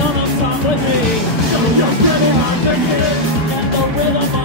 on a stop with me. So just get it, I'm thinking, and the rhythm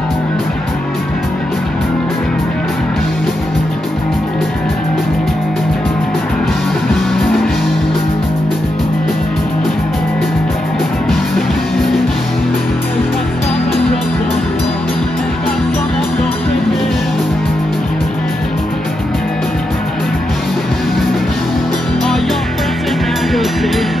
Yeah.